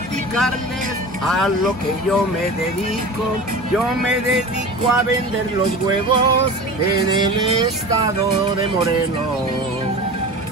platicarles a lo que yo me dedico. Yo me dedico a vender los huevos en el estado de Morelos.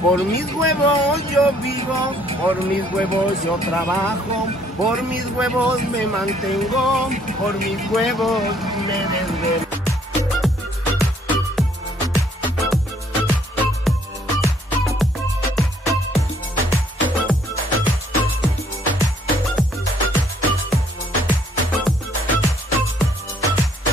Por mis huevos yo vivo, por mis huevos yo trabajo, por mis huevos me mantengo, por mis huevos me desvelo.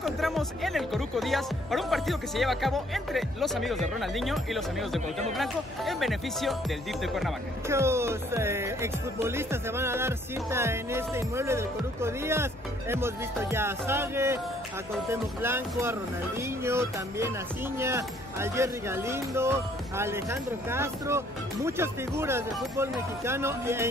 Encontramos en el Coruco Díaz para un partido que se lleva a cabo entre los amigos de Ronaldinho y los amigos de Cuauhtémoc Blanco en beneficio del DIF de Cuernavaca. Muchos eh, exfutbolistas se van a dar cita en este inmueble del Coruco Díaz. Hemos visto ya a Sague, a Cuauhtémoc Blanco, a Ronaldinho, también a Ciña, a Jerry Galindo, a Alejandro Castro. Muchas figuras del fútbol mexicano e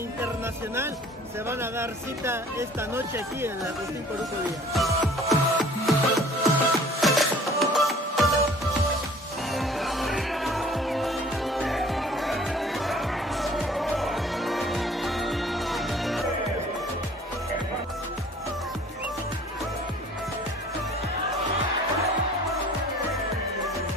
internacional se van a dar cita esta noche aquí en el Agustín Coruco Díaz.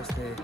Este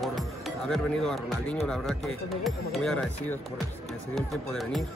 por haber venido a Ronaldinho, la verdad que muy agradecidos por que se dio el tiempo de venir.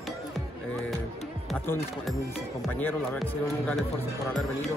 Eh, a todos mis, co- mis compañeros, la verdad que hicieron un gran esfuerzo por haber venido.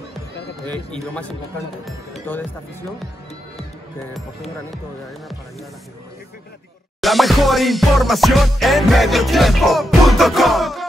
Eh, y lo más importante, toda esta afición que puso un granito de arena para ayudar a la gente. La mejor información en mediotiempo.com